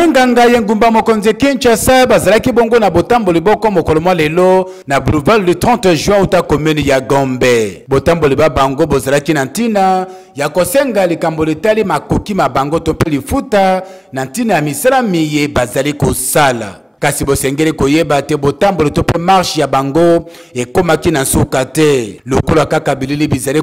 minganga ya engumba mokonzi ya kinshasa bazalaki bongo na botamboli boko mokolo mwa lelo na boulevard du 30 juin uta komini ya gombe botamboli ba bango bozalaki na ntina ya kosenga likambo litali makoki ma bango to mpe lifuta na ntina ya misala miye bazali kosala kasi bosengeli koyeba te botamboli to mpe marshe ya bango ekomaki na nsuka te lokola kaka bilili bizali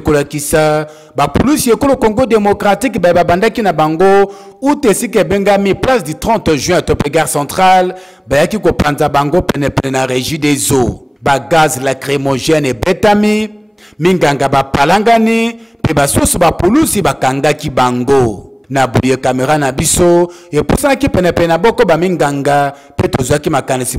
kolakisa Bapulusi ya ekolo Congo democratique baye babandaki na bango uta esika ebengami place du 30 juin to mpe gare centrale bayaki kopanza bango penepene na regie des eaux bagaz lacrymogène ebetami minganga bapalangani mpe basusu bapulusi bakangaki bango na boye kamera na biso epusanaki penepene na boko baminganga mpe tozwaki makanisi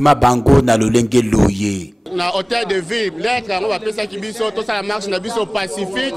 ma bango na lolenge loye na hotel de ville lettre yango bapesaki biso tosala marche na biso pacifique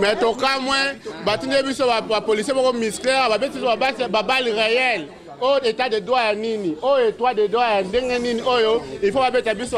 mais tokamwe batindeli biso bapolisie moko misclaire babeti biso babali réel oyo oh, état de droit ya nini oyo oh, état de droit ya ndenge nini oyo oh, il faut babeta biso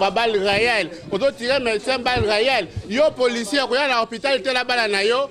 babale réel ozotire médecin bale réel yo policier okoya na hôpital tela bana na yo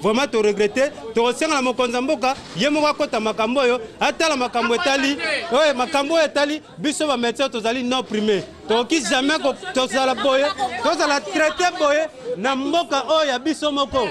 Vraiment to regretter tokosenga na mokonzi ya mboka ye moko akota makambo oyo atala makambo etali oyo makambo oyo etali biso ba médecin tozali non prime tokoki jamais tozala boye tozala traité boye na mboka oyo ya biso moko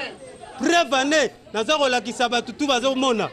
preuve ane naza kolakisa bato tu bazomona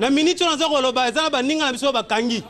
na miniti oyo naza koloba eza na baninga na biso oyo bakangi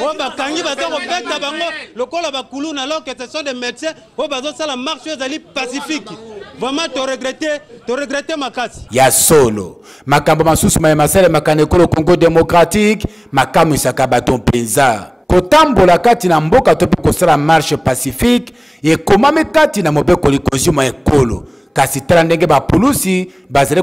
oyo bakangi baza kobeta bango lokola bakuluna alors que ce sont des médecins oyo bazosala marche oyo ezali pacifique vraiment toregrete toregrete makasi ya solo makambo masusu maye masalemaka na ekolo congo démocratique makamwisaka bato mpenza kotambola kati na mboka to mpe kosala marche pacifique ekomami kati na mobeko likonzi mwa ekolo kasi tala ndenge bapulusi bazali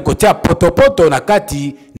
kotya potopoto na kati